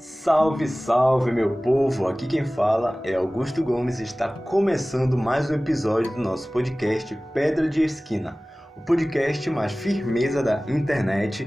Salve, salve, meu povo! Aqui quem fala é Augusto Gomes e está começando mais um episódio do nosso podcast Pedra de Esquina, o podcast mais firmeza da internet.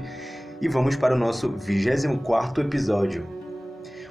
E vamos para o nosso 24 episódio.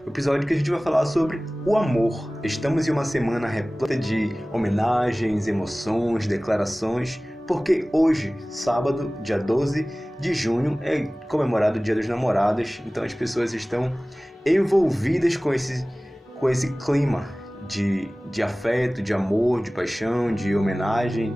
O episódio que a gente vai falar sobre o amor. Estamos em uma semana repleta de homenagens, emoções, declarações porque hoje, sábado, dia 12 de junho, é comemorado o Dia dos Namorados, então as pessoas estão envolvidas com esse, com esse clima de, de afeto, de amor, de paixão, de homenagem.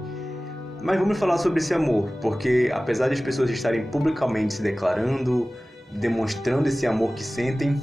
Mas vamos falar sobre esse amor, porque apesar das pessoas estarem publicamente se declarando, demonstrando esse amor que sentem,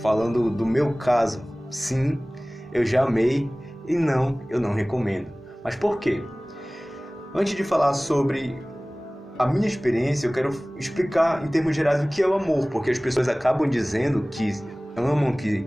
falando do meu caso, sim, eu já amei e não, eu não recomendo. Mas por quê? Antes de falar sobre a minha experiência, eu quero explicar em termos gerais o que é o amor, porque as pessoas acabam dizendo que amam, que,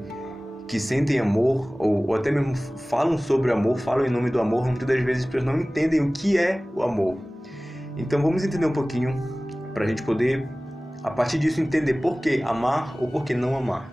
que sentem amor, ou, ou até mesmo falam sobre amor, falam em nome do amor, muitas das vezes as pessoas não entendem o que é o amor. Então vamos entender um pouquinho para a gente poder, a partir disso, entender por que amar ou por que não amar.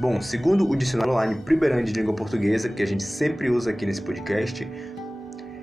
Bom, segundo o dicionário online Primeirão de Língua Portuguesa, que a gente sempre usa aqui nesse podcast,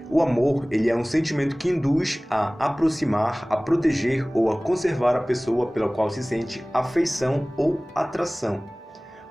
o amor, ele é um sentimento que induz a aproximar, a proteger ou a conservar a pessoa pela qual se sente afeição ou atração,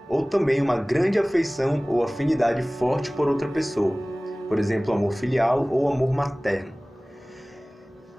ou também uma grande afeição ou afinidade forte por outra pessoa, por exemplo, amor filial ou amor materno.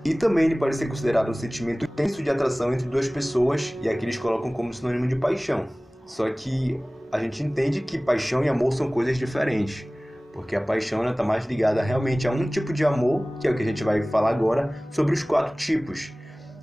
E também ele pode ser considerado um sentimento intenso de atração entre duas pessoas, e aqui eles colocam como sinônimo de paixão. Só que a gente entende que paixão e amor são coisas diferentes porque a paixão está mais ligada realmente a um tipo de amor, que é o que a gente vai falar agora, sobre os quatro tipos.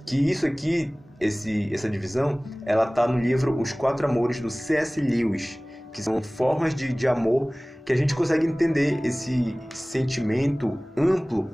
Que isso aqui, esse, essa divisão, ela está no livro Os Quatro Amores do C.S. Lewis, que são formas de, de amor que a gente consegue entender esse sentimento amplo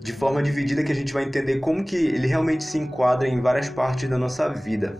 de forma dividida que a gente vai entender como que ele realmente se enquadra em várias partes da nossa vida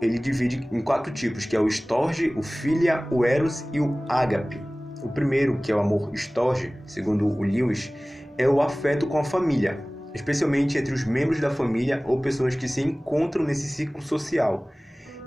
ele divide em quatro tipos, que é o storge, o filia, o eros e o ágape. O primeiro, que é o amor storge, segundo o Lewis, é o afeto com a família, especialmente entre os membros da família ou pessoas que se encontram nesse ciclo social.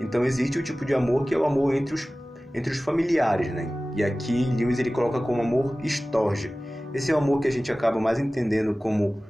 Então existe o tipo de amor que é o amor entre os, entre os familiares, né? E aqui Lewis ele coloca como amor storge. Esse é o amor que a gente acaba mais entendendo como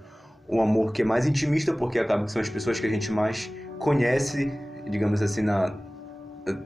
um amor que é mais intimista, porque acaba que são as pessoas que a gente mais conhece digamos assim, na,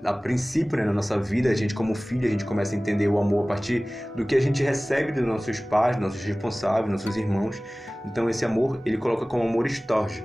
a princípio né, na nossa vida, a gente como filho, a gente começa a entender o amor a partir do que a gente recebe dos nossos pais, nossos responsáveis, nossos irmãos. Então esse amor, ele coloca como amor estorge.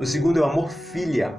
O segundo é o amor filha,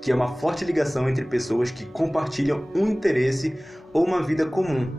que é uma forte ligação entre pessoas que compartilham um interesse ou uma vida comum.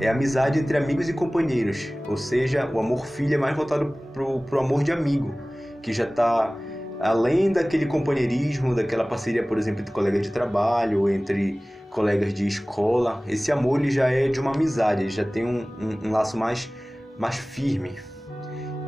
É a amizade entre amigos e companheiros, ou seja, o amor filha é mais voltado para o amor de amigo, que já está além daquele companheirismo, daquela parceria, por exemplo, entre colegas de trabalho, entre colegas de escola, esse amor ele já é de uma amizade, ele já tem um, um, um laço mais, mais firme.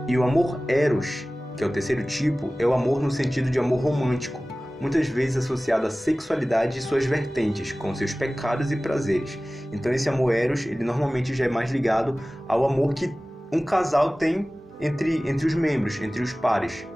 E o amor eros, que é o terceiro tipo, é o amor no sentido de amor romântico, muitas vezes associado à sexualidade e suas vertentes, com seus pecados e prazeres. Então esse amor eros, ele normalmente já é mais ligado ao amor que um casal tem entre, entre os membros, entre os pares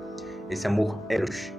esse amor eros.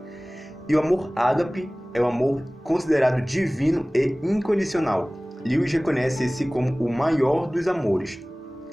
E o amor ágape é o amor considerado divino e incondicional. Lewis reconhece esse como o maior dos amores.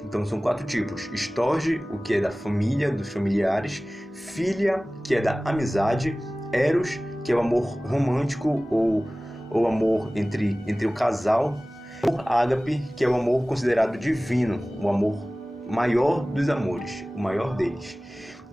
Então são quatro tipos: estorge, o que é da família, dos familiares, filia, que é da amizade, eros, que é o amor romântico ou, ou amor entre, entre o casal, amor ágape, que é o amor considerado divino, o amor maior dos amores, o maior deles.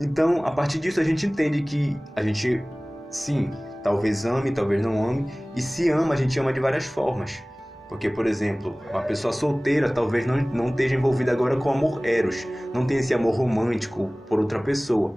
Então, a partir disso, a gente entende que a gente, sim, talvez ame, talvez não ame, e se ama, a gente ama de várias formas. Porque, por exemplo, uma pessoa solteira talvez não, não esteja envolvida agora com amor eros, não tem esse amor romântico por outra pessoa,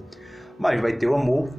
mas vai ter o amor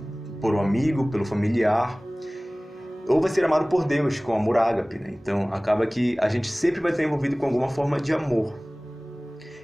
por um amigo, pelo familiar, ou vai ser amado por Deus com amor ágape, né? Então, acaba que a gente sempre vai estar envolvido com alguma forma de amor.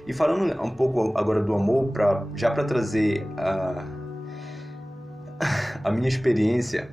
E falando um pouco agora do amor, pra, já para trazer a, a minha experiência,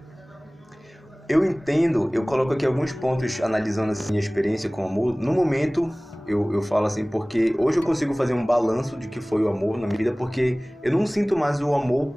eu entendo, eu coloco aqui alguns pontos analisando a minha experiência com o amor. No momento, eu, eu falo assim, porque hoje eu consigo fazer um balanço de que foi o amor na minha vida, porque eu não sinto mais o amor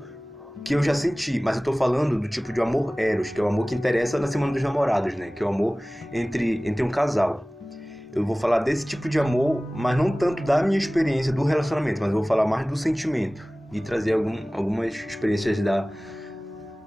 que eu já senti, mas eu tô falando do tipo de amor eros, que é o amor que interessa na semana dos namorados, né? Que é o amor entre, entre um casal. Eu vou falar desse tipo de amor, mas não tanto da minha experiência do relacionamento, mas eu vou falar mais do sentimento e trazer algum, algumas experiências da,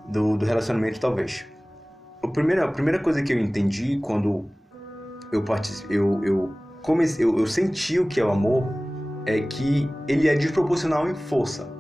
do, do relacionamento, talvez. A primeira, a primeira coisa que eu entendi quando eu, eu, eu, comecei, eu, eu senti o que é o amor é que ele é desproporcional em força.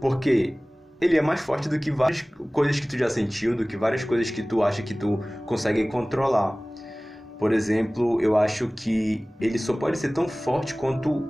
Porque ele é mais forte do que várias coisas que tu já sentiu, do que várias coisas que tu acha que tu consegue controlar. Por exemplo, eu acho que ele só pode ser tão forte quanto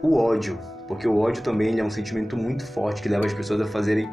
o ódio, porque o ódio também é um sentimento muito forte que leva as pessoas a fazerem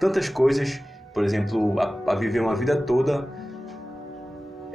tantas coisas, por exemplo, a, a viver uma vida toda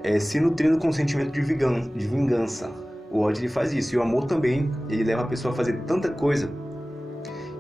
é, se nutrindo com um sentimento de vingança, de vingança. O ódio ele faz isso e o amor também ele leva a pessoa a fazer tanta coisa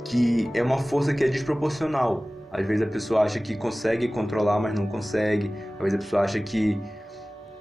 que é uma força que é desproporcional. Às vezes a pessoa acha que consegue controlar, mas não consegue. Às vezes a pessoa acha que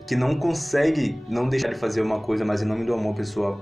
que não consegue não deixar de fazer uma coisa, mas em nome do amor a pessoa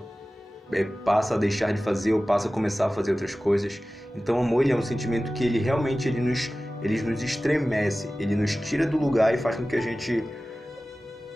é, passa a deixar de fazer ou passa a começar a fazer outras coisas. Então o amor é um sentimento que ele realmente ele nos ele nos estremece, ele nos tira do lugar e faz com que a gente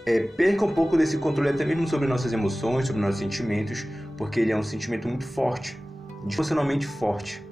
é, perca um pouco desse controle até mesmo sobre nossas emoções, sobre nossos sentimentos, porque ele é um sentimento muito forte disfuncionalmente forte.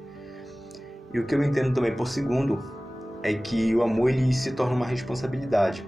E o que eu entendo também por segundo é que o amor ele se torna uma responsabilidade.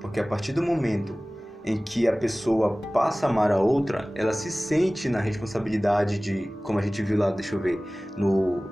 Porque a partir do momento em que a pessoa passa a amar a outra, ela se sente na responsabilidade de, como a gente viu lá, deixa eu ver, no,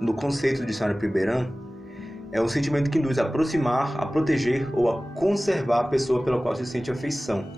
no conceito de Senhora Piberan, é um sentimento que induz a aproximar, a proteger ou a conservar a pessoa pela qual se sente afeição.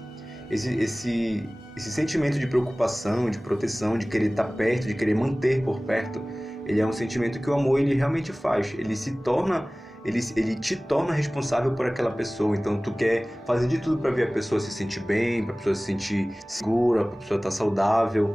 Esse, esse, esse sentimento de preocupação, de proteção, de querer estar perto, de querer manter por perto, ele é um sentimento que o amor ele realmente faz. Ele se torna, ele, ele te torna responsável por aquela pessoa. Então tu quer fazer de tudo para ver a pessoa se sentir bem, para a pessoa se sentir segura, para a pessoa estar saudável,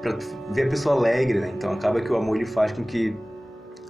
para ver a pessoa alegre, né? Então acaba que o amor ele faz com que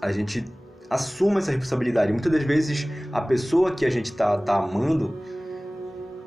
a gente assuma essa responsabilidade. Muitas das vezes a pessoa que a gente tá, tá amando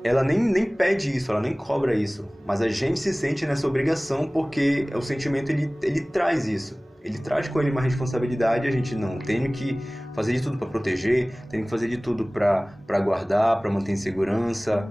ela nem, nem pede isso, ela nem cobra isso, mas a gente se sente nessa obrigação porque o sentimento ele, ele traz isso. Ele traz com ele uma responsabilidade, a gente não. Tenho que fazer de tudo para proteger, tenho que fazer de tudo para guardar, para manter em segurança.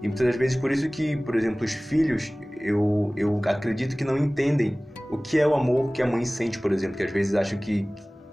E muitas das vezes por isso que, por exemplo, os filhos, eu, eu acredito que não entendem o que é o amor que a mãe sente, por exemplo, que às vezes acham que,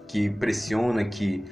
que pressiona, que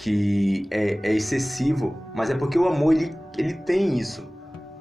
que é, é, excessivo, mas é porque o amor ele, ele tem isso.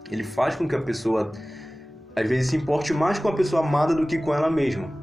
Ele faz com que a pessoa às vezes se importe mais com a pessoa amada do que com ela mesma.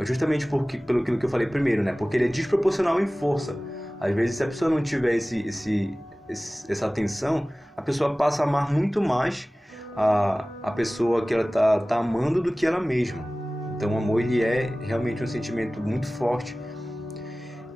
Justamente porque, pelo que eu falei primeiro, né? Porque ele é desproporcional em força. Às vezes, se a pessoa não tiver esse, esse, esse essa atenção, a pessoa passa a amar muito mais a, a pessoa que ela tá, tá amando do que ela mesma. Então, o amor ele é realmente um sentimento muito forte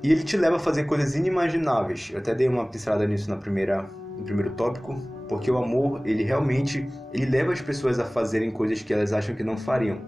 e ele te leva a fazer coisas inimagináveis. Eu até dei uma pincelada nisso na primeira, no primeiro tópico, porque o amor, ele realmente, ele leva as pessoas a fazerem coisas que elas acham que não fariam.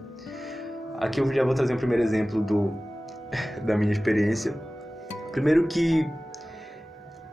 Aqui eu já vou trazer um primeiro exemplo do, da minha experiência. Primeiro que,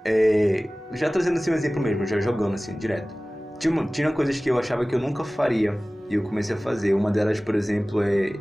é, já trazendo assim um exemplo mesmo, já jogando assim, direto. Tinha, tinha coisas que eu achava que eu nunca faria e eu comecei a fazer. Uma delas, por exemplo, é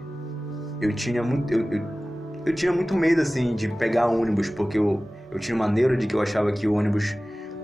eu tinha muito eu, eu eu tinha muito medo, assim, de pegar ônibus, porque eu, eu tinha uma neura de que eu achava que o ônibus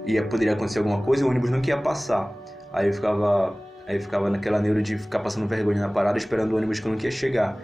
ia, poderia acontecer alguma coisa e o ônibus não ia passar. Aí eu ficava, aí ficava naquela neura de ficar passando vergonha na parada esperando o ônibus que eu não ia chegar.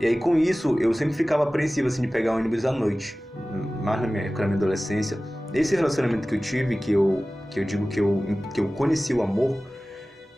E aí com isso eu sempre ficava apreensivo assim de pegar ônibus à noite, mais na minha, na minha adolescência. Esse relacionamento que eu tive, que eu, que eu digo que eu, que eu conheci o amor,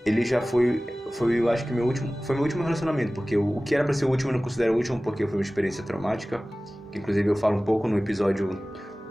ele já foi foi eu acho que meu último foi meu último relacionamento porque o, o que era para ser o último eu não considero o último porque foi uma experiência traumática que inclusive eu falo um pouco no episódio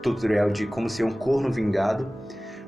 tutorial de como ser um corno vingado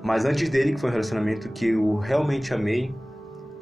mas antes dele que foi um relacionamento que eu realmente amei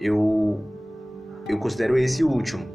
eu eu considero esse o último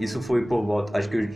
isso foi por volta acho que eu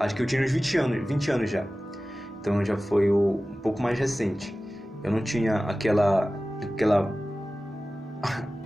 acho que eu tinha uns 20 anos 20 anos já então já foi o, um pouco mais recente eu não tinha aquela aquela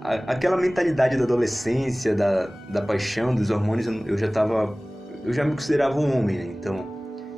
aquela mentalidade da adolescência, da, da paixão, dos hormônios, eu já tava. Eu já me considerava um homem, né? Então,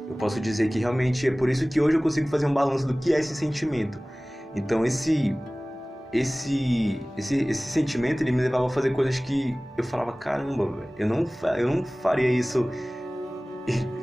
eu posso dizer que realmente é por isso que hoje eu consigo fazer um balanço do que é esse sentimento. Então, esse. Esse, esse, esse sentimento ele me levava a fazer coisas que eu falava caramba eu não eu não faria isso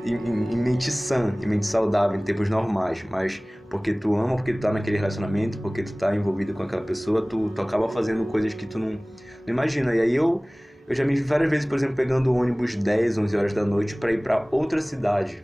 em, em, em, mente sã, em mente saudável, em tempos normais, mas porque tu ama, porque tu tá naquele relacionamento, porque tu tá envolvido com aquela pessoa, tu, tu acaba fazendo coisas que tu não, não imagina. E aí eu, eu já me vi várias vezes, por exemplo, pegando ônibus 10, 11 horas da noite para ir para outra cidade.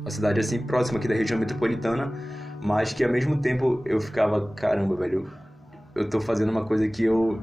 Uma cidade assim próxima aqui da região metropolitana, mas que ao mesmo tempo eu ficava, caramba, velho, eu tô fazendo uma coisa que eu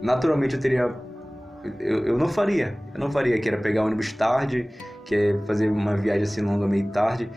naturalmente eu teria eu, eu não faria. Eu não faria, que era pegar ônibus tarde, que é fazer uma viagem assim longa meio tarde.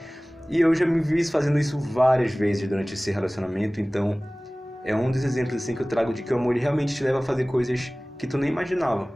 E eu já me vi fazendo isso várias vezes durante esse relacionamento, então é um dos exemplos assim que eu trago de que o amor realmente te leva a fazer coisas que tu nem imaginava.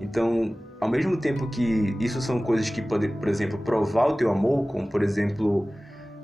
Então, ao mesmo tempo que isso são coisas que podem, por exemplo, provar o teu amor, como por exemplo,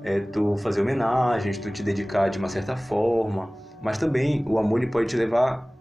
é, tu fazer homenagens, tu te dedicar de uma certa forma, mas também o amor ele pode te levar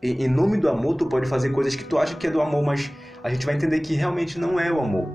em nome do amor, tu pode fazer coisas que tu acha que é do amor, mas a gente vai entender que realmente não é o amor.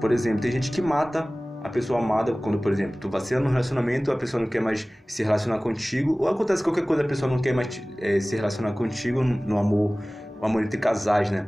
Por exemplo, tem gente que mata a pessoa amada quando, por exemplo, tu vacila no relacionamento, a pessoa não quer mais se relacionar contigo, ou acontece qualquer coisa, a pessoa não quer mais é, se relacionar contigo no amor, o amor entre casais, né?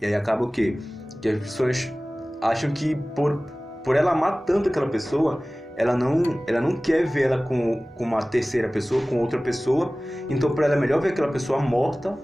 E aí acaba o quê? Que as pessoas acham que por, por ela amar tanto aquela pessoa, ela não, ela não quer ver ela com, com uma terceira pessoa, com outra pessoa. Então, para ela é melhor ver aquela pessoa morta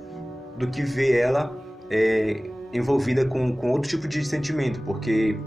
do que ver ela é, envolvida com, com outro tipo de sentimento, porque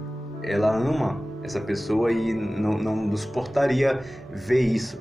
ela ama essa pessoa e não, não suportaria ver isso.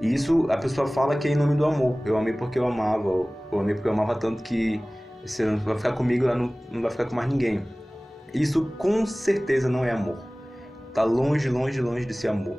E isso a pessoa fala que é em nome do amor. Eu amei porque eu amava, eu amei porque eu amava tanto que você não vai ficar comigo, ela não, não vai ficar com mais ninguém. Isso com certeza não é amor. Tá longe, longe, longe de ser amor.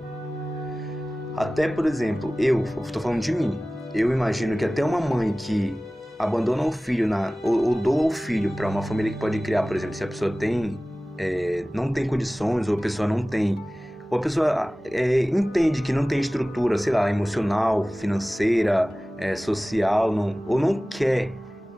Até, por exemplo, eu, estou falando de mim, eu imagino que até uma mãe que abandona o filho na, ou, ou doa o filho para uma família que pode criar, por exemplo, se a pessoa tem é, não tem condições ou a pessoa não tem ou a pessoa é, entende que não tem estrutura, sei lá, emocional, financeira, é, social, não, ou não quer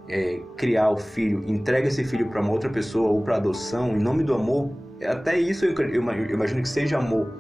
é, criar o filho, entrega esse filho para uma outra pessoa ou para adoção em nome do amor, até isso eu, imagino que seja amor.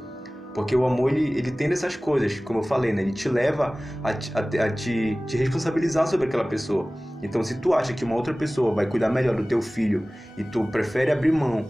Porque o amor, ele, ele tem dessas coisas, como eu falei, né? Ele te leva a, a, a te, te responsabilizar sobre aquela pessoa. Então, se tu acha que uma outra pessoa vai cuidar melhor do teu filho e tu prefere abrir mão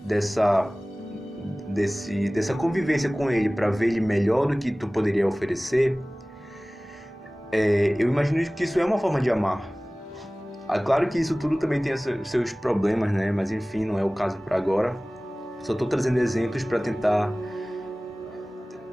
dessa, desse, dessa convivência com ele para ver ele melhor do que tu poderia oferecer, é, eu imagino que isso é uma forma de amar. Ah, claro que isso tudo também tem seus problemas, né? Mas enfim, não é o caso para agora. Só estou trazendo exemplos para tentar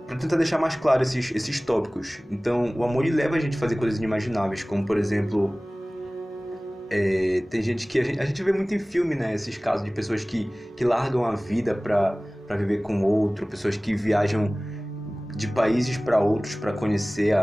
para tentar deixar mais claro esses, esses tópicos. Então, o amor leva a gente a fazer coisas inimagináveis, como por exemplo, é, tem gente que a gente, a gente, vê muito em filme, né? Esses casos de pessoas que, que largam a vida para viver com outro, pessoas que viajam de países para outros para conhecer,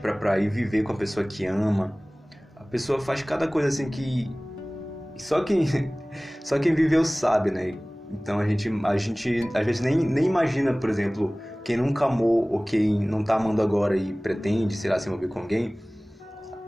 para ir viver com a pessoa que ama. A pessoa faz cada coisa assim que só quem só quem viveu sabe, né? Então a gente, a gente às vezes nem, nem imagina, por exemplo, quem nunca amou ou quem não está amando agora e pretende, sei lá, se envolver com alguém.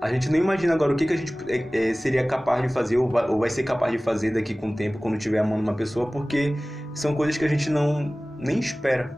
A gente nem imagina agora o que, que a gente é, é, seria capaz de fazer ou vai, ou vai ser capaz de fazer daqui com o tempo quando estiver amando uma pessoa, porque são coisas que a gente não nem espera.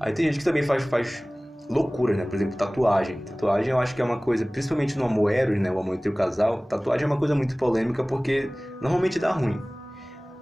Aí tem gente que também faz, faz loucuras, né? Por exemplo, tatuagem. Tatuagem eu acho que é uma coisa, principalmente no amor eros, né? O amor entre o casal. Tatuagem é uma coisa muito polêmica porque normalmente dá ruim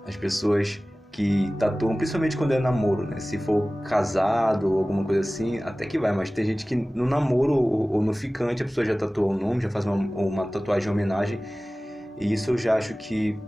as pessoas que tatuam, principalmente quando é namoro, né? Se for casado ou alguma coisa assim, até que vai, mas tem gente que no namoro ou, ou no ficante a pessoa já tatuou o nome, já faz uma, uma tatuagem em homenagem, e isso eu já acho que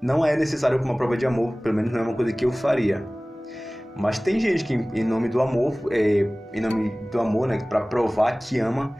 não é necessário como uma prova de amor, pelo menos não é uma coisa que eu faria. Mas tem gente que, em nome do amor, é, em nome do amor, né, para provar que ama,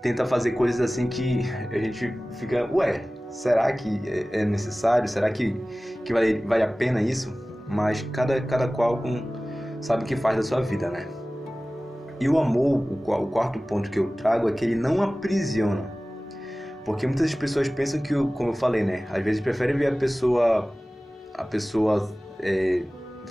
tenta fazer coisas assim que a gente fica, ué, será que é, é necessário? Será que, que vale, vale a pena isso? Mas cada, cada qual com, sabe o que faz da sua vida, né? E o amor, o, o quarto ponto que eu trago é que ele não aprisiona. Porque muitas pessoas pensam que, como eu falei, né? Às vezes preferem ver a pessoa, a pessoa é,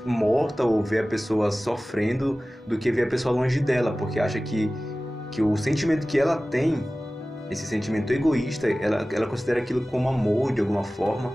morta ou ver a pessoa sofrendo do que ver a pessoa longe dela, porque acha que, que o sentimento que ela tem esse sentimento egoísta, ela, ela considera aquilo como amor de alguma forma.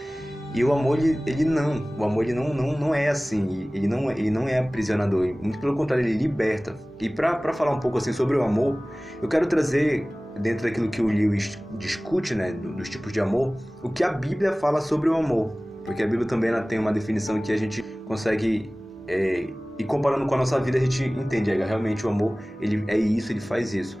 E o amor, ele, ele não. O amor, ele não, não, não é assim. Ele não, ele não é aprisionador. Muito pelo contrário, ele liberta. E para falar um pouco assim sobre o amor, eu quero trazer, dentro daquilo que o Lewis discute, né, dos tipos de amor, o que a Bíblia fala sobre o amor. porque a Bíblia também ela tem uma definição que a gente consegue é, e comparando com a nossa vida a gente entende, é, realmente o amor ele é isso, ele faz isso.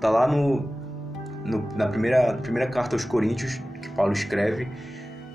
Tá lá no, no na primeira primeira carta aos Coríntios que Paulo escreve,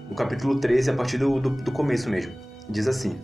no capítulo 13 a partir do, do, do começo mesmo, diz assim: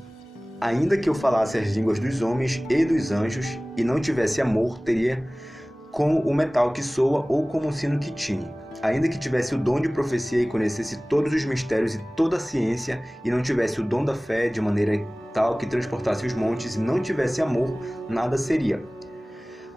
Ainda que eu falasse as línguas dos homens e dos anjos e não tivesse amor, teria como o metal que soa ou como o sino que tine. Ainda que tivesse o dom de profecia e conhecesse todos os mistérios e toda a ciência, e não tivesse o dom da fé de maneira tal que transportasse os montes, e não tivesse amor, nada seria.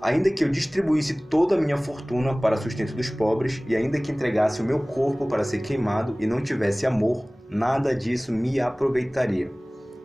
Ainda que eu distribuísse toda a minha fortuna para sustento dos pobres, e ainda que entregasse o meu corpo para ser queimado e não tivesse amor, nada disso me aproveitaria.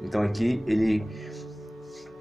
Então aqui ele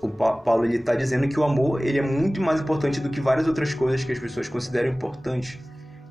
o Paulo ele está dizendo que o amor ele é muito mais importante do que várias outras coisas que as pessoas consideram importantes.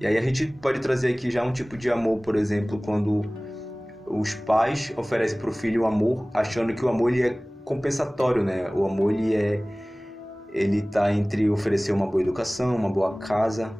E aí a gente pode trazer aqui já um tipo de amor, por exemplo, quando os pais oferecem para o filho o amor, achando que o amor ele é compensatório, né? O amor ele é ele está entre oferecer uma boa educação, uma boa casa,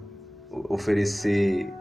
oferecer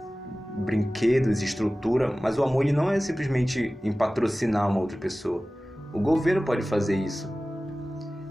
brinquedos, estrutura, mas o amor ele não é simplesmente em patrocinar uma outra pessoa. O governo pode fazer isso,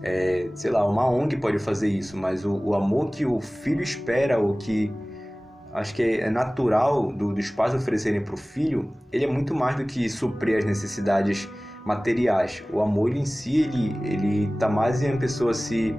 é, sei lá, uma ONG pode fazer isso, mas o, o, amor que o filho espera, ou que acho que é natural do, dos pais oferecerem para o filho, ele é muito mais do que suprir as necessidades materiais. O amor em si, ele, ele tá mais em a pessoa se,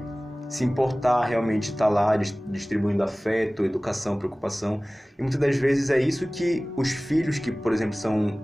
se importar, realmente estar tá lá distribuindo afeto, educação, preocupação. E muitas das vezes é isso que os filhos que, por exemplo, são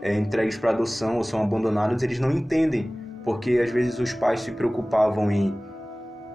é, entregues para adoção ou são abandonados, eles não entendem porque às vezes os pais se preocupavam em,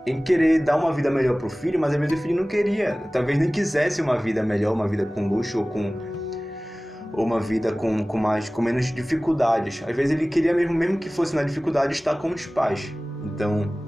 em querer dar uma vida melhor para o filho, mas às vezes o filho não queria, talvez nem quisesse uma vida melhor, uma vida com luxo ou com ou uma vida com, com mais com menos dificuldades. Às vezes ele queria mesmo mesmo que fosse na dificuldade estar com os pais. Então,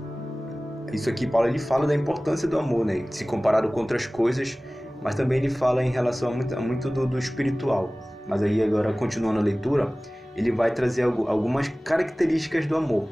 isso aqui Paulo ele fala da importância do amor, né? Se comparado com outras coisas, mas também ele fala em relação a muito, a muito do, do espiritual. Mas aí agora continuando a leitura, ele vai trazer algumas características do amor.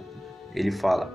Ele fala: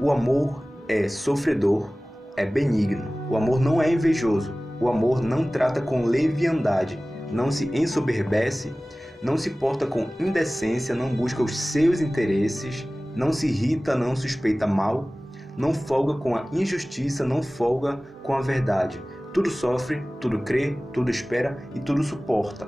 o amor é sofredor, é benigno. O amor não é invejoso. O amor não trata com leviandade, não se ensoberbece, não se porta com indecência, não busca os seus interesses, não se irrita, não suspeita mal, não folga com a injustiça, não folga com a verdade. Tudo sofre, tudo crê, tudo espera e tudo suporta.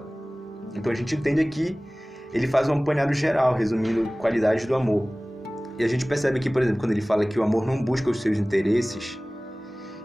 Então a gente entende aqui ele faz um apanhado geral, resumindo qualidades do amor. E a gente percebe aqui, por exemplo, quando ele fala que o amor não busca os seus interesses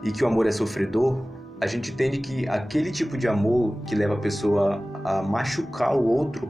e que o amor é sofredor, a gente entende que aquele tipo de amor que leva a pessoa a machucar o outro,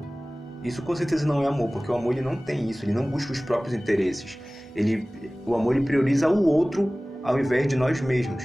isso com certeza não é amor, porque o amor ele não tem isso, ele não busca os próprios interesses. Ele, o amor ele prioriza o outro ao invés de nós mesmos.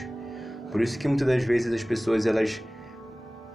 Por isso que muitas das vezes as pessoas elas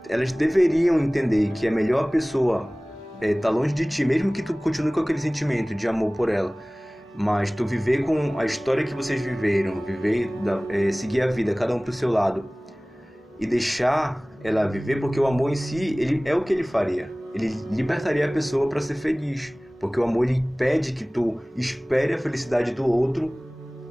elas deveriam entender que é melhor a pessoa é, tá longe de ti, mesmo que tu continue com aquele sentimento de amor por ela, mas tu viver com a história que vocês viveram, viver, é, seguir a vida, cada um pro seu lado, e deixar ela viver, porque o amor em si, ele é o que ele faria. Ele libertaria a pessoa para ser feliz, porque o amor ele que tu espere a felicidade do outro,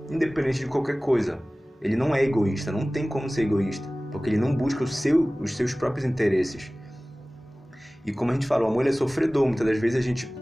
independente de qualquer coisa. Ele não é egoísta, não tem como ser egoísta, porque ele não busca seu, os seus próprios interesses. E como a gente fala, o amor é sofredor. Muitas das vezes a gente,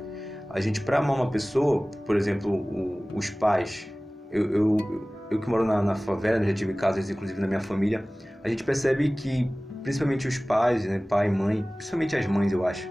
a gente para amar uma pessoa, por exemplo, o, os pais, eu, eu, eu que moro na, na, favela, já tive casos inclusive na minha família, a gente percebe que principalmente os pais, né, pai mãe, principalmente as mães, eu acho,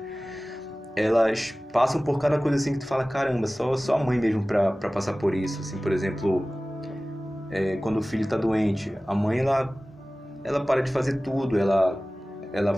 elas passam por cada coisa assim que tu fala, caramba, só, só a mãe mesmo para passar por isso. Assim, por exemplo, é, quando o filho está doente, a mãe ela, ela para de fazer tudo, ela, ela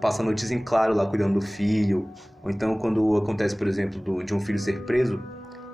passa noites em claro lá cuidando do filho, ou então quando acontece, por exemplo, do, de um filho ser preso,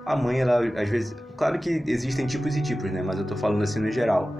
a mãe, ela às vezes, claro que existem tipos e tipos, né, mas eu tô falando assim no geral.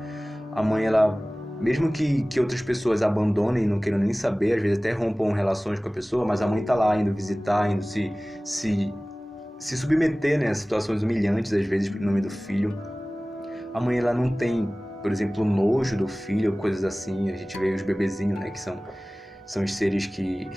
A mãe, ela, mesmo que, que outras pessoas abandonem, não queiram nem saber, às vezes até rompam relações com a pessoa, mas a mãe tá lá indo visitar, indo se, se, se submeter, né, a situações humilhantes, às vezes, em nome do filho. A mãe, ela não tem, por exemplo, nojo do filho, coisas assim. A gente vê os bebezinhos, né, que são são os seres que,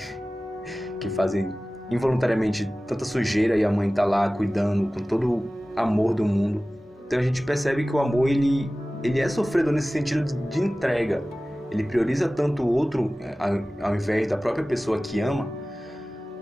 que fazem involuntariamente tanta sujeira e a mãe tá lá cuidando com todo o amor do mundo. Então a gente percebe que o amor ele, ele é sofredor nesse sentido de entrega. Ele prioriza tanto o outro ao invés da própria pessoa que ama,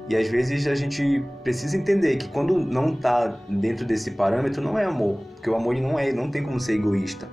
E às vezes a gente precisa entender que quando não está dentro desse parâmetro não é amor, porque o amor não é, não tem como ser egoísta.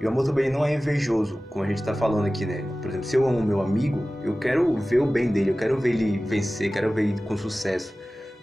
E o amor também não é invejoso, como a gente está falando aqui, né? Por exemplo, se eu amo meu amigo, eu quero ver o bem dele, eu quero ver ele vencer, quero ver ele com sucesso.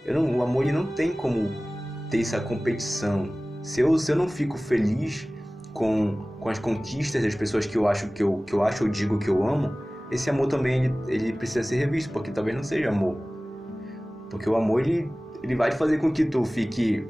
Não, o amor ele não tem como ter essa competição. Se eu, se eu não fico feliz com, com as conquistas das pessoas que eu acho que eu, que eu acho ou digo que eu amo, esse amor também ele, ele precisa ser revisto, porque talvez não seja amor. Porque o amor ele, ele vai fazer com que tu fique,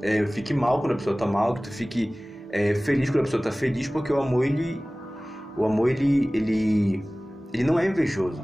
é, fique mal quando a pessoa tá mal, que tu fique é, feliz quando a pessoa tá feliz, porque o amor ele, o amor ele, ele, ele não é invejoso.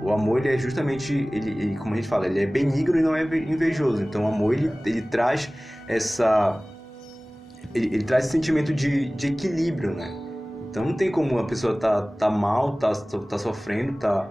O amor ele é justamente, ele, ele, como a gente fala, ele é benigno e não é invejoso. Então o amor ele, ele traz essa, ele, ele traz esse sentimento de, de equilíbrio, né? Então não tem como a pessoa tá, tá mal, tá, tá sofrendo, tá,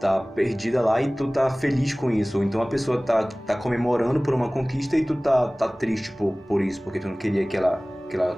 tá perdida lá e tu tá feliz com isso. Ou então a pessoa tá, tá comemorando por uma conquista e tu tá, tá triste por, por isso, porque tu não queria que ela, que ela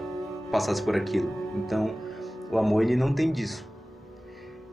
passasse por aquilo. Então o amor ele não tem disso.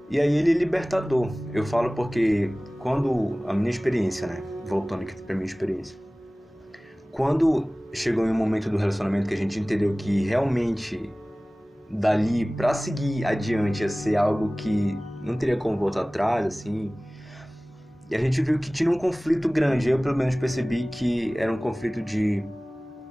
E aí ele é libertador. Eu falo porque quando a minha experiência, né, voltando aqui para minha experiência, quando chegou em um momento do relacionamento que a gente entendeu que realmente dali para seguir adiante ia ser algo que não teria como voltar atrás, assim. E a gente viu que tinha um conflito grande. Eu, pelo menos, percebi que era um conflito de.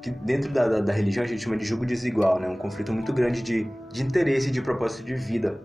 que dentro da, da, da religião a gente chama de julgo desigual, né? Um conflito muito grande de, de interesse e de propósito de vida.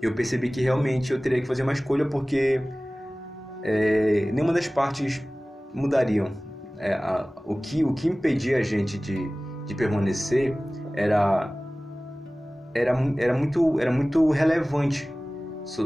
Eu percebi que realmente eu teria que fazer uma escolha porque é, nenhuma das partes mudariam. É, a, o, que, o que impedia a gente de, de permanecer era era, era, muito, era muito relevante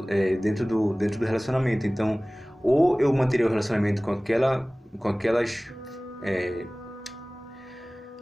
é, dentro, do, dentro do relacionamento. Então, ou eu manteria o relacionamento com, aquela, com aquelas. É,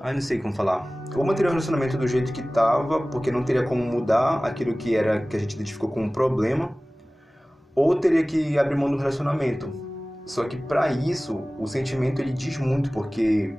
ah, não sei como falar. Ou manteria o relacionamento do jeito que estava, porque não teria como mudar aquilo que era que a gente identificou como um problema, ou teria que abrir mão do relacionamento. Só que para isso, o sentimento ele diz muito, porque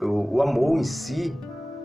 o, o amor em si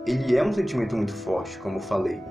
ele é um sentimento muito forte, como eu falei.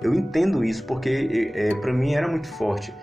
Eu entendo isso porque é, para mim era muito forte.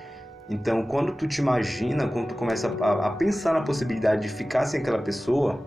Então, quando tu te imagina, quando tu começa a, a pensar na possibilidade de ficar sem aquela pessoa,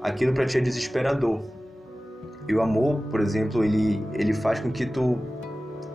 aquilo para ti é desesperador. E o amor, por exemplo, ele, ele faz com que tu,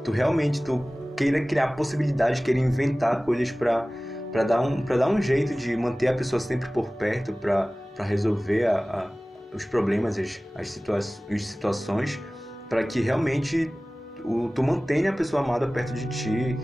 tu realmente tu queira criar possibilidades, queira inventar coisas para para dar um para dar um jeito de manter a pessoa sempre por perto, para resolver a, a os problemas, as, as, situa as situações, para que realmente o, tu mantenha a pessoa amada perto de ti,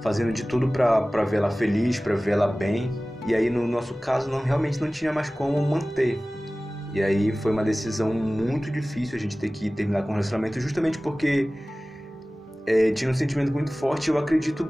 fazendo de tudo para vê-la feliz, para vê-la bem. E aí no nosso caso não realmente não tinha mais como manter. E aí foi uma decisão muito difícil a gente ter que terminar com o relacionamento, justamente porque é, tinha um sentimento muito forte. Eu acredito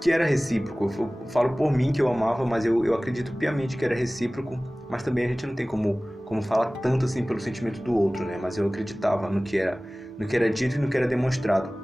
que era recíproco. Eu falo por mim que eu amava, mas eu, eu acredito piamente que era recíproco. Mas também a gente não tem como como falar tanto assim pelo sentimento do outro, né? Mas eu acreditava no que era, no que era dito e no que era demonstrado.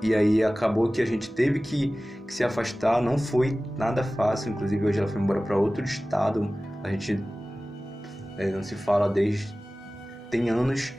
E aí acabou que a gente teve que, que se afastar, não foi nada fácil, inclusive hoje ela foi embora para outro estado. A gente é, não se fala desde tem anos,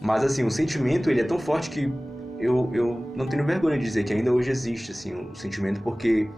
mas assim, o sentimento ele é tão forte que eu, eu não tenho vergonha de dizer que ainda hoje existe assim, o um sentimento porque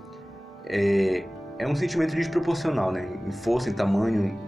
é, é um sentimento desproporcional, né? Em força, em tamanho,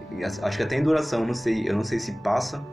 acho que até em duração, não sei, eu não sei se passa.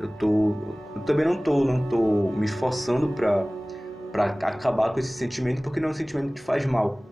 Eu tô, eu também não tô, não tô me esforçando para para acabar com esse sentimento, porque não é um sentimento que faz mal.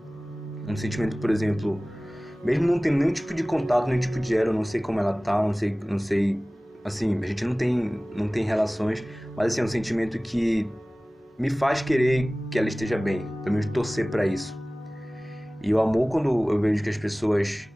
Um sentimento, por exemplo, mesmo não tendo nenhum tipo de contato, nenhum tipo de era, eu não sei como ela tá, não sei, não sei, assim, a gente não tem, não tem relações, mas assim, é um sentimento que me faz querer que ela esteja bem, pelo menos torcer para isso. E o amor, quando eu vejo que as pessoas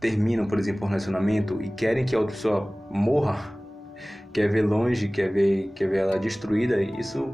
terminam, por exemplo, um relacionamento e querem que a outra pessoa morra, quer ver longe, quer ver, quer ver ela destruída, isso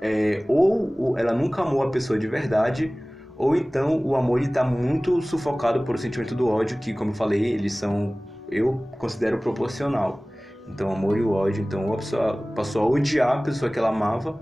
é, ou ela nunca amou a pessoa de verdade, ou então o amor está muito sufocado por o sentimento do ódio, que, como eu falei, eles são, eu considero proporcional. Então, amor e ódio. Então, ou a pessoa passou a odiar a pessoa que ela amava,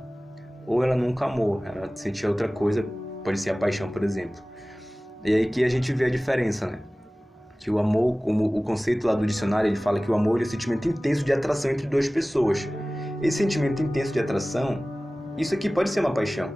ou ela nunca amou, ela sentia outra coisa pode ser a paixão, por exemplo. E aí que a gente vê a diferença, né? Que o amor, como o conceito lá do dicionário, ele fala que o amor é o sentimento intenso de atração entre duas pessoas. Esse sentimento intenso de atração, isso aqui pode ser uma paixão.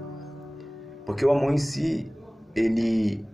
Porque o amor em si, ele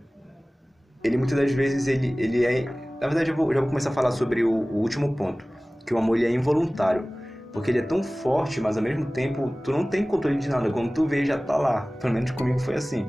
ele muitas das vezes ele, ele é na verdade eu vou, já vou começar a falar sobre o, o último ponto que o amor ele é involuntário porque ele é tão forte mas ao mesmo tempo tu não tem controle de nada. Quando tu vê já tá lá. Pelo menos comigo foi assim.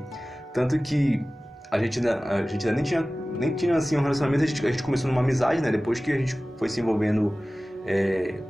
Tanto que a gente a gente nem tinha nem tinha assim um relacionamento. A gente, a gente começou numa amizade né? Depois que a gente foi se envolvendo é,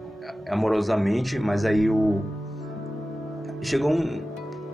amorosamente mas aí o chegou um,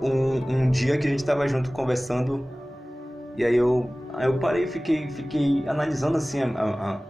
um, um dia que a gente estava junto conversando e aí eu Aí eu parei fiquei, fiquei analisando assim a, a,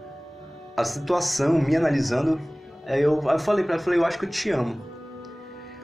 a situação, me analisando. Aí eu, eu falei pra ela, falei, eu acho que eu te amo.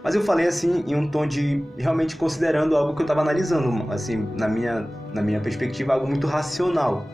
Mas eu falei assim em um tom de realmente considerando algo que eu estava analisando, assim, na minha, na minha perspectiva, algo muito racional.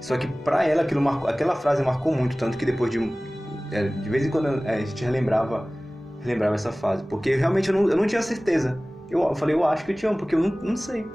Só que para ela aquilo marcou, aquela frase marcou muito, tanto que depois de é, de vez em quando é, a gente relembrava, relembrava essa fase, porque realmente eu não, eu não tinha certeza. Eu, eu falei, eu acho que eu te amo, porque eu não, não sei.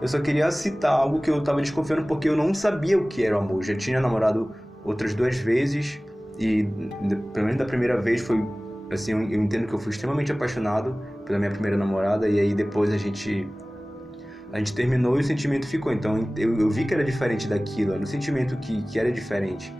Eu só queria citar algo que eu tava desconfiando porque eu não sabia o que era o amor. Já tinha namorado outras duas vezes e pelo menos da primeira vez foi assim, eu entendo que eu fui extremamente apaixonado pela minha primeira namorada e aí depois a gente a gente terminou e o sentimento ficou. Então eu, eu vi que era diferente daquilo, era um sentimento que, que era diferente.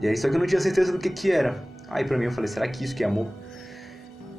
E aí só que eu não tinha certeza do que que era. Aí para mim eu falei, será que isso que é amor?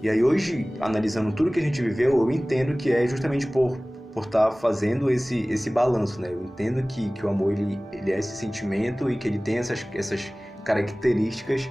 E aí hoje, analisando tudo que a gente viveu, eu entendo que é justamente por por estar tá fazendo esse, esse balanço, né? Eu entendo que, que o amor ele, ele é esse sentimento e que ele tem essas, essas características.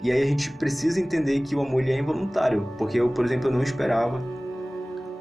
E aí a gente precisa entender que o amor ele é involuntário, porque eu, por exemplo, eu não esperava,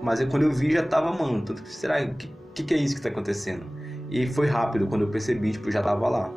mas eu, quando eu vi já estava amando. Será que, que, que é isso que está acontecendo? E foi rápido, quando eu percebi, tipo, já estava lá.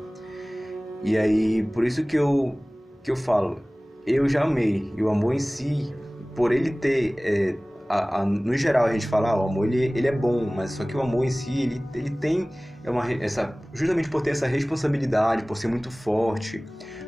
E aí, por isso que eu, que eu falo, eu já amei. E o amor em si, por ele ter é, a, a, no geral a gente fala, ah, o amor ele, ele é bom, mas só que o amor em si, ele, ele tem é uma, essa, justamente por ter essa responsabilidade, por ser muito forte,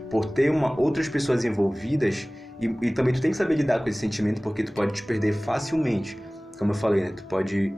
por ter uma, outras pessoas envolvidas, e, e também tu tem que saber lidar com esse sentimento, porque tu pode te perder facilmente, como eu falei, né? Tu pode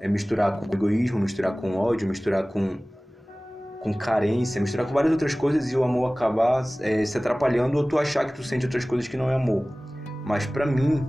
é, misturar com egoísmo, misturar com ódio, misturar com, com carência, misturar com várias outras coisas e o amor acabar é, se atrapalhando ou tu achar que tu sente outras coisas que não é amor. Mas para mim,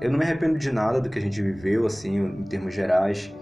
eu não me arrependo de nada do que a gente viveu, assim, em termos gerais.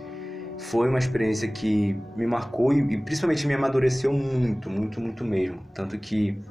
Foi uma experiência que me marcou e, e principalmente me amadureceu muito, muito, muito mesmo. Tanto que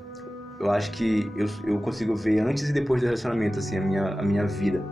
eu acho que eu, eu consigo ver antes e depois do relacionamento, assim, a minha, a minha vida.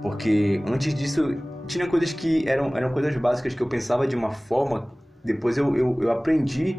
Porque antes disso, tinha coisas que eram, eram coisas básicas que eu pensava de uma forma, depois eu, eu, eu aprendi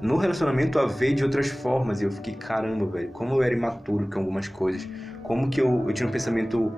no relacionamento a ver de outras formas. E eu fiquei, caramba, velho, como eu era imaturo com algumas coisas. Como que eu, eu tinha um pensamento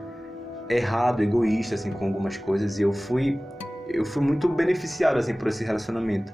errado, egoísta, assim, com algumas coisas. E eu fui, eu fui muito beneficiado, assim, por esse relacionamento.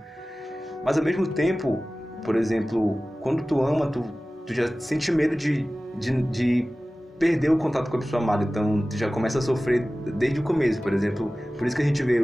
Mas ao mesmo tempo, por exemplo, quando tu ama, tu, tu já sente medo de, de, de perder o contato com a pessoa amada. Então, tu já começa a sofrer desde o começo, por exemplo. Por isso que a gente vê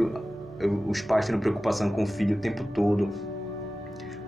os pais tendo preocupação com o filho o tempo todo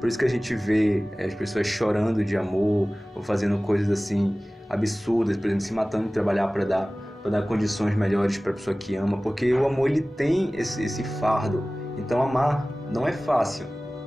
por isso que a gente vê é, as pessoas chorando de amor ou fazendo coisas assim absurdas, por exemplo, se matando de trabalhar para dar para dar condições melhores para a pessoa que ama, porque o amor ele tem esse, esse fardo. Então amar não é fácil.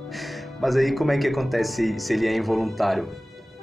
Mas aí como é que acontece se ele é involuntário?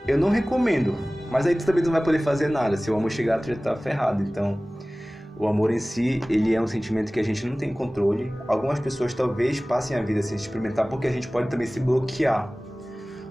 Eu não recomendo, mas aí tu também não vai poder fazer nada. Se o amor chegar, tu já tá ferrado. Então, o amor em si, ele é um sentimento que a gente não tem controle. Algumas pessoas talvez passem a vida sem experimentar porque a gente pode também se bloquear.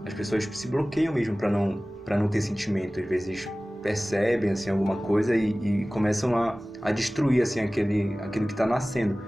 As pessoas se bloqueiam mesmo para não para não ter sentimento, às vezes percebem assim alguma coisa e, e começam a, a destruir assim aquele aquilo que está nascendo.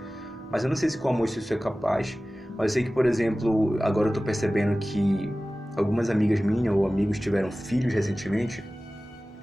Mas eu não sei se com amor isso é capaz. Mas eu sei que, por exemplo, agora eu estou percebendo que algumas amigas minhas ou amigos tiveram filhos recentemente,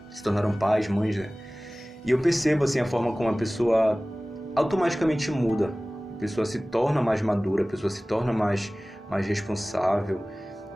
se tornaram pais, mães, né? E eu percebo assim a forma como a pessoa automaticamente muda. A pessoa se torna mais madura, a pessoa se torna mais mais responsável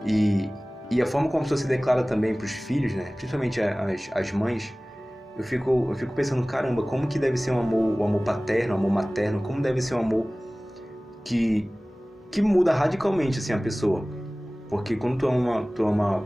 e e a forma como a pessoa se declara também para os filhos, né? Principalmente as, as mães, eu fico eu fico pensando, caramba, como que deve ser um amor, o um amor paterno, o um amor materno, como deve ser um amor que que muda radicalmente assim a pessoa. Porque quando tu ama, tu ama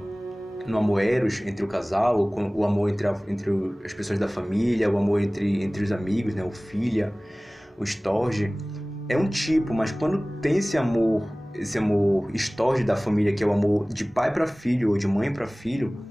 no amor eros entre o casal, o amor entre, a, entre as pessoas da família, o amor entre, entre os amigos, né? o filha, o storge, é um tipo, mas quando tem esse amor, esse amor storge da família, que é o amor de pai para filho ou de mãe para filho,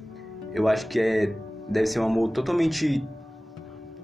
eu acho que é deve ser um amor totalmente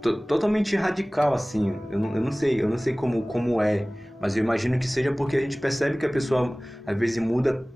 totalmente radical assim. Eu não, eu não sei, eu não sei como, como é, mas eu imagino que seja porque a gente percebe que a pessoa às vezes muda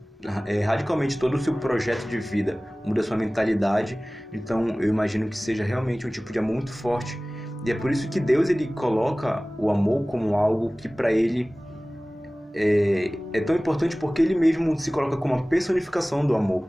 é, radicalmente todo o seu projeto de vida, muda sua mentalidade. Então eu imagino que seja realmente um tipo de amor muito forte. E é por isso que Deus ele coloca o amor como algo que para ele é, é, tão importante porque ele mesmo se coloca como a personificação do amor.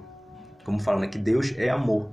Como fala, né, que Deus é amor.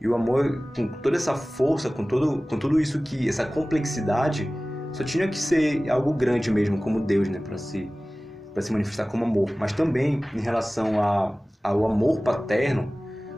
E o amor, com toda essa força, com, todo, com tudo isso que, essa complexidade, só tinha que ser algo grande mesmo, como Deus, né, para se, se manifestar como amor. Mas também em relação a, ao amor paterno,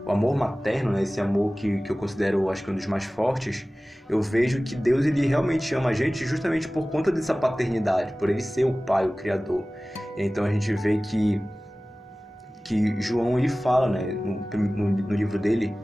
o amor materno, né, esse amor que, que eu considero, acho que um dos mais fortes, eu vejo que Deus ele realmente ama a gente justamente por conta dessa paternidade, por ele ser o pai, o criador. Então a gente vê que que João ele fala, né, no, no, no livro dele,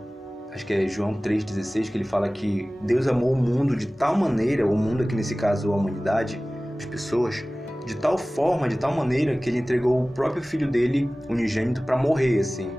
acho que é João 3,16, que ele fala que Deus amou o mundo de tal maneira, o mundo aqui nesse caso a humanidade, as pessoas, de tal forma, de tal maneira que ele entregou o próprio filho dele, unigênito, para morrer, assim.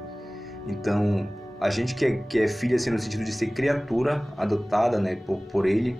Então, a gente que é, que é filho, assim, no sentido de ser criatura adotada, né, por, por ele,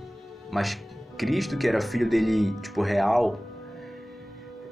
mas Cristo, que era filho dele, tipo, real,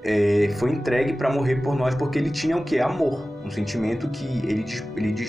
é, foi entregue para morrer por nós porque ele tinha o que? Amor. Um sentimento que ele, ele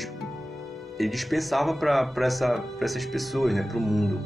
ele dispensava para essa, essas pessoas, né, para o mundo.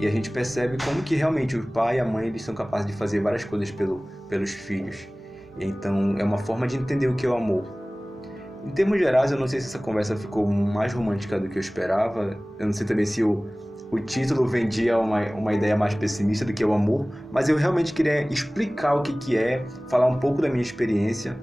E a gente percebe como que realmente o pai e a mãe eles são capazes de fazer várias coisas pelo, pelos filhos. Então é uma forma de entender o que é o amor. Em termos gerais, eu não sei se essa conversa ficou mais romântica do que eu esperava. Eu não sei também se o, o título vendia uma, uma ideia mais pessimista do que o amor, mas eu realmente queria explicar o que, que é, falar um pouco da minha experiência.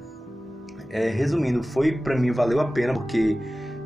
É, resumindo, foi para mim valeu a pena porque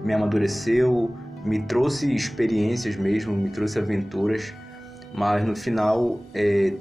me amadureceu, me trouxe experiências mesmo, me trouxe aventuras, mas no final é,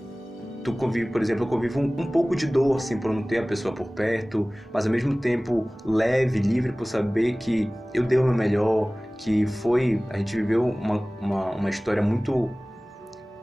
tu convive, por exemplo, eu convivo um, um, pouco de dor assim por não ter a pessoa por perto, mas ao mesmo tempo leve, livre por saber que eu dei o meu melhor, que foi a gente viveu uma, uma, uma história muito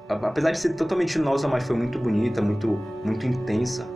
apesar de ser totalmente nossa, mas foi muito bonita, muito muito intensa,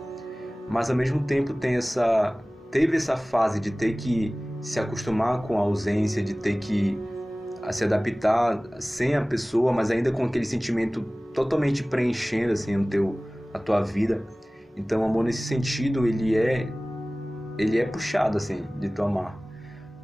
mas ao mesmo tempo tem essa teve essa fase de ter que se acostumar com a ausência, de ter que se adaptar sem a pessoa, mas ainda com aquele sentimento totalmente preenchendo assim o teu a tua vida. Então, o amor nesse sentido, ele é ele é puxado assim de tu amar.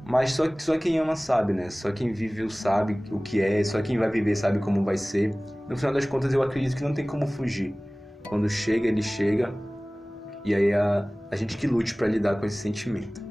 Mas só só quem ama sabe, né? Só quem viveu sabe o que é, só quem vai viver sabe como vai ser. No final das contas, eu acredito que não tem como fugir. Quando chega, ele chega. E aí a, a gente que lute para lidar com esse sentimento.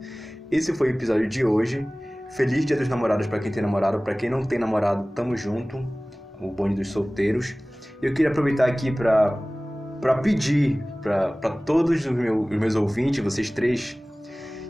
Esse foi o episódio de hoje. Feliz Dia dos Namorados para quem tem namorado, para quem não tem namorado, tamo junto. O bonde dos solteiros. Eu queria aproveitar aqui para para pedir para todos os meus, os meus ouvintes, vocês três,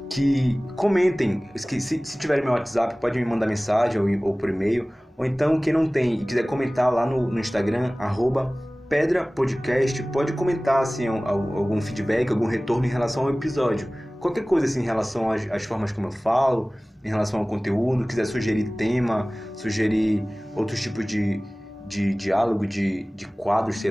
que comentem. Que se, se tiverem meu WhatsApp, pode me mandar mensagem ou, ou por e-mail. Ou então, quem não tem e quiser comentar lá no, no Instagram, arroba Pedra Podcast, pode comentar assim, algum feedback, algum retorno em relação ao episódio qualquer coisa assim em relação às, às, formas como eu falo, em relação ao conteúdo, quiser sugerir tema, sugerir outros tipos de, de diálogo, de, de quadros, sei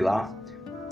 lá,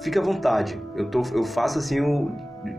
fique à vontade. Eu, tô, eu faço assim o,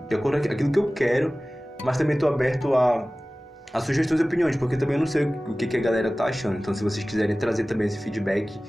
de acordo com aquilo que eu quero, mas também estou aberto a, a sugestões e opiniões, porque também eu não sei o que, que a galera tá achando. Então, se vocês quiserem trazer também esse feedback,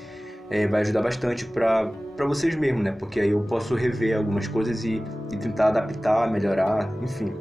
é, vai ajudar bastante para vocês mesmos, né? Porque aí eu posso rever algumas coisas e, e tentar adaptar, melhorar, enfim.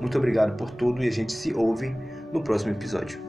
Muito obrigado por tudo e a gente se ouve no próximo episódio.